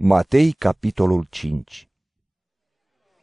Matei, capitolul 5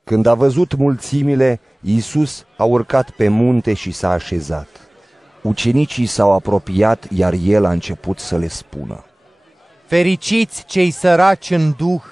Când a văzut mulțimile, Iisus a urcat pe munte și s-a așezat. Ucenicii s-au apropiat, iar el a început să le spună. Fericiți cei săraci în duh,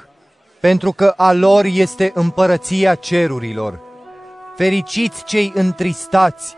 pentru că a lor este împărăția cerurilor. Fericiți cei întristați,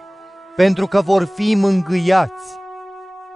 pentru că vor fi mângâiați.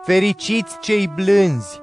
Fericiți cei blânzi,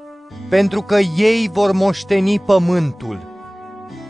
pentru că ei vor moșteni pământul.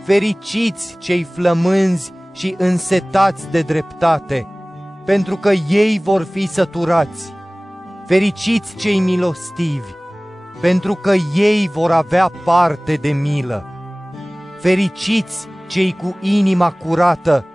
Fericiți cei flămânzi și însetați de dreptate, pentru că ei vor fi săturați. Fericiți cei milostivi, pentru că ei vor avea parte de milă. Fericiți cei cu inima curată,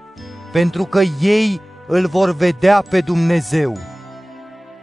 pentru că ei îl vor vedea pe Dumnezeu.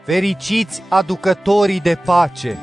Fericiți aducătorii de pace,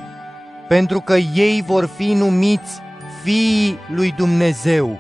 pentru că ei vor fi numiți fiii lui Dumnezeu.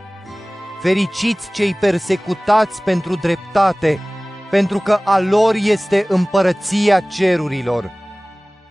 Fericiți cei persecutați pentru dreptate, pentru că a lor este împărăția cerurilor.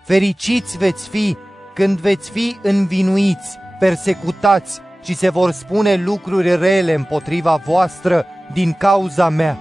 Fericiți veți fi când veți fi învinuiți, persecutați și se vor spune lucruri rele împotriva voastră din cauza mea.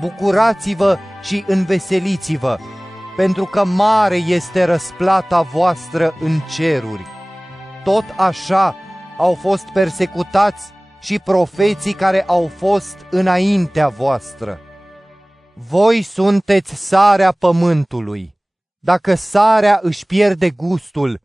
Bucurați-vă și înveseliți-vă, pentru că mare este răsplata voastră în ceruri. Tot așa au fost persecutați și profeții care au fost înaintea voastră. Voi sunteți sarea pământului. Dacă sarea își pierde gustul,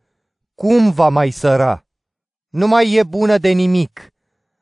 cum va mai săra? Nu mai e bună de nimic,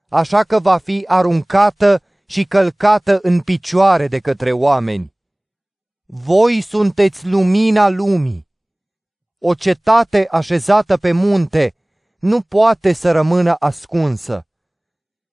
așa că va fi aruncată și călcată în picioare de către oameni. Voi sunteți lumina lumii. O cetate așezată pe munte nu poate să rămână ascunsă.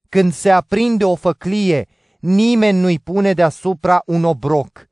Când se aprinde o făclie, nimeni nu-i pune deasupra un obroc,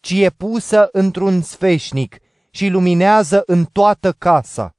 ci e pusă într-un sfeșnic și luminează în toată casa.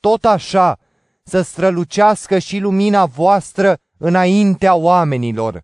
Tot așa să strălucească și lumina voastră înaintea oamenilor,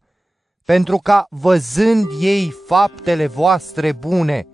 pentru ca, văzând ei faptele voastre bune,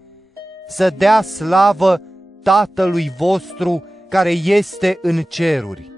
să dea slavă Tatălui vostru care este în ceruri.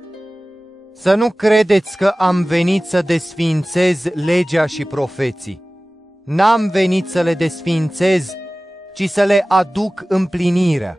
Să nu credeți că am venit să desfințez legea și profeții. N-am venit să le desfințez, ci să le aduc împlinirea.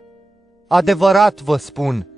Adevărat vă spun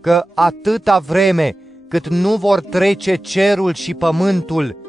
că atâta vreme cât nu vor trece cerul și pământul,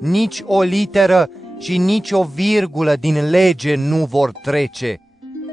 nici o literă și nici o virgulă din lege nu vor trece,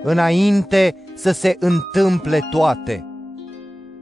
înainte să se întâmple toate.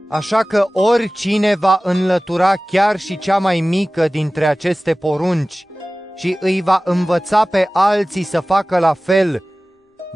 Așa că oricine va înlătura chiar și cea mai mică dintre aceste porunci și îi va învăța pe alții să facă la fel,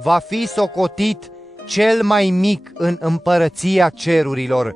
va fi socotit cel mai mic în împărăția cerurilor.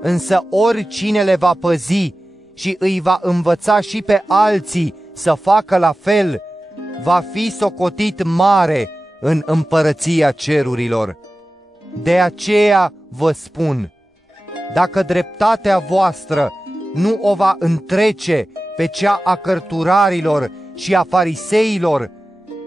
Însă oricine le va păzi și îi va învăța și pe alții să facă la fel, va fi socotit mare în împărăția cerurilor. De aceea vă spun, dacă dreptatea voastră nu o va întrece pe cea a cărturarilor și a fariseilor,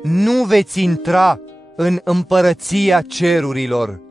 nu veți intra în împărăția cerurilor.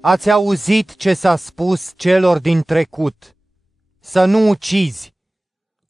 Ați auzit ce s-a spus celor din trecut, să nu ucizi.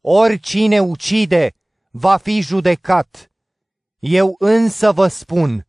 Oricine ucide va fi judecat. Eu însă vă spun,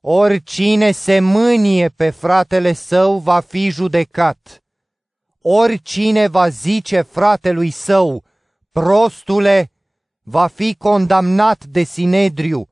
oricine se mânie pe fratele său va fi judecat. Oricine va zice fratelui său, prostule, va fi condamnat de sinedriu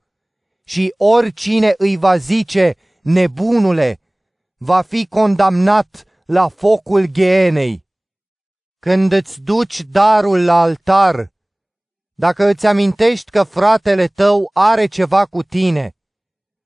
și oricine îi va zice, nebunule, va fi condamnat la focul ghenei. Când îți duci darul la altar, dacă îți amintești că fratele tău are ceva cu tine,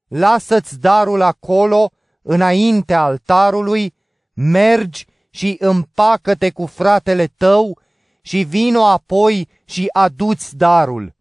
lasă-ți darul acolo, înaintea altarului, mergi și împacă-te cu fratele tău și vino apoi și aduți darul.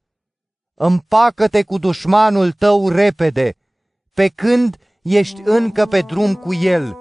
Împacă-te cu dușmanul tău repede, pe când ești încă pe drum cu el,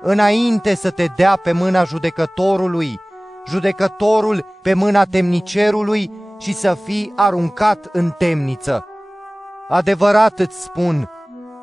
înainte să te dea pe mâna judecătorului, judecătorul pe mâna temnicerului și să fii aruncat în temniță. Adevărat îți spun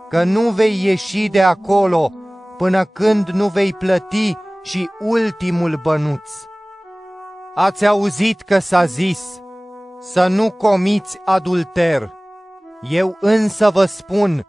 că nu vei ieși de acolo până când nu vei plăti și ultimul bănuț. Ați auzit că s-a zis să nu comiți adulter. Eu însă vă spun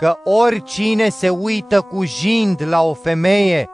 că oricine se uită cu jind la o femeie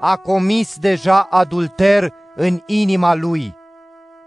a comis deja adulter în inima lui.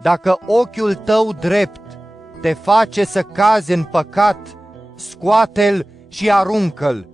Dacă ochiul tău drept te face să cazi în păcat, scoate-l și aruncă-l,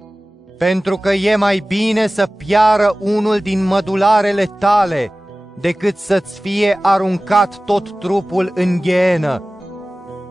pentru că e mai bine să piară unul din mădularele tale decât să-ți fie aruncat tot trupul în ghenă.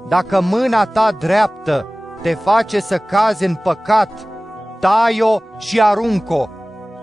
Dacă mâna ta dreaptă te face să cazi în păcat, tai-o și aruncă-o,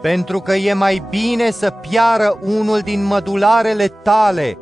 pentru că e mai bine să piară unul din mădularele tale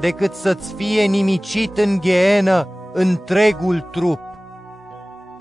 decât să-ți fie nimicit în ghenă întregul trup.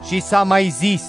Și s-a mai zis,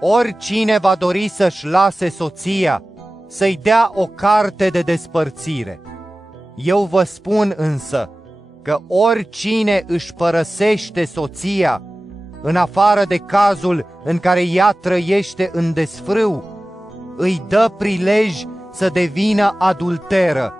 oricine va dori să-și lase soția, să-i dea o carte de despărțire. Eu vă spun însă că oricine își părăsește soția, în afară de cazul în care ea trăiește în desfrâu, îi dă prilej să devină adulteră,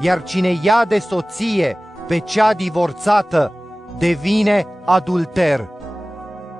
iar cine ia de soție pe cea divorțată devine adulter.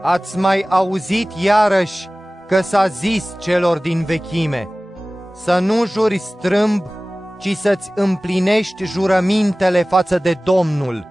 Ați mai auzit iarăși că s-a zis celor din vechime, să nu juri strâmb, ci să-ți împlinești jurămintele față de Domnul.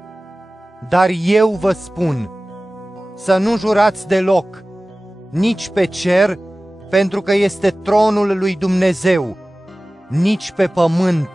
Dar eu vă spun, să nu jurați deloc, nici pe cer, pentru că este tronul lui Dumnezeu, nici pe pământ,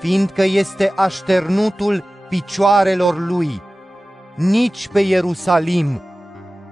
fiindcă este așternutul picioarelor lui, nici pe Ierusalim,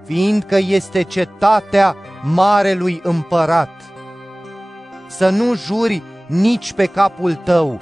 fiindcă este cetatea marelui împărat. Să nu juri nici pe capul tău,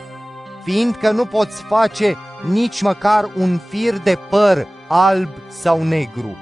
fiindcă nu poți face nici măcar un fir de păr alb sau negru.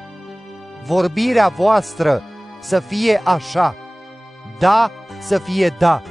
Vorbirea voastră să fie așa, da să fie da,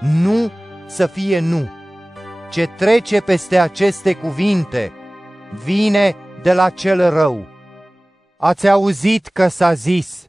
nu să fie nu. Ce trece peste aceste cuvinte vine de la cel rău. Ați auzit că s-a zis,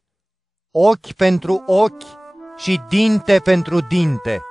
ochi pentru ochi și dinte pentru dinte.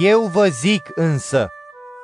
Eu vă zic însă,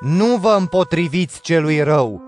nu vă împotriviți celui rău,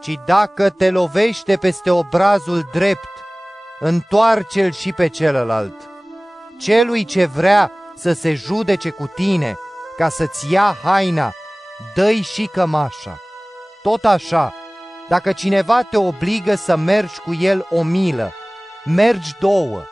ci dacă te lovește peste obrazul drept, întoarce-l și pe celălalt. Celui ce vrea să se judece cu tine, ca să-ți ia haina, dă și cămașa. Tot așa, dacă cineva te obligă să mergi cu el o milă, mergi două.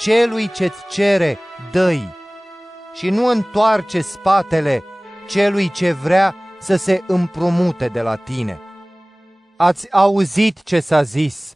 Celui ce-ți cere, dă și nu întoarce spatele celui ce vrea să se împrumute de la tine. Ați auzit ce s-a zis,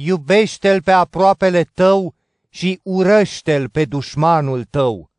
iubește-l pe aproapele tău și urăște-l pe dușmanul tău.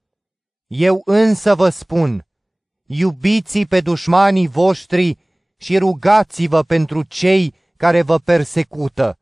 Eu însă vă spun, iubiți pe dușmanii voștri și rugați-vă pentru cei care vă persecută,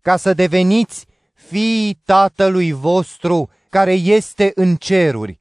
ca să deveniți fiii Tatălui vostru care este în ceruri,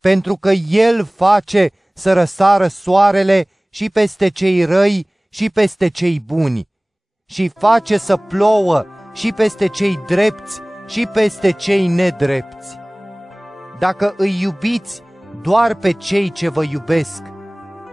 pentru că El face să răsară soarele și peste cei răi și peste cei buni, și face să plouă și peste cei drepți și peste cei nedrepți. Dacă îi iubiți doar pe cei ce vă iubesc,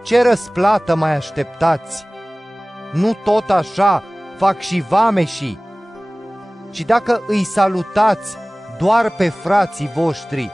ce răsplată mai așteptați? Nu tot așa fac și vameșii? Și dacă îi salutați doar pe frații voștri,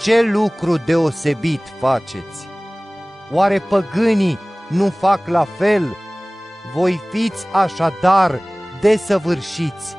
ce lucru deosebit faceți? Oare păgânii nu fac la fel? Voi fiți așadar desăvârșiți,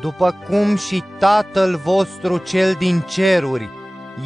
după cum și Tatăl vostru cel din ceruri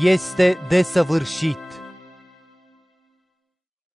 este desăvârșit.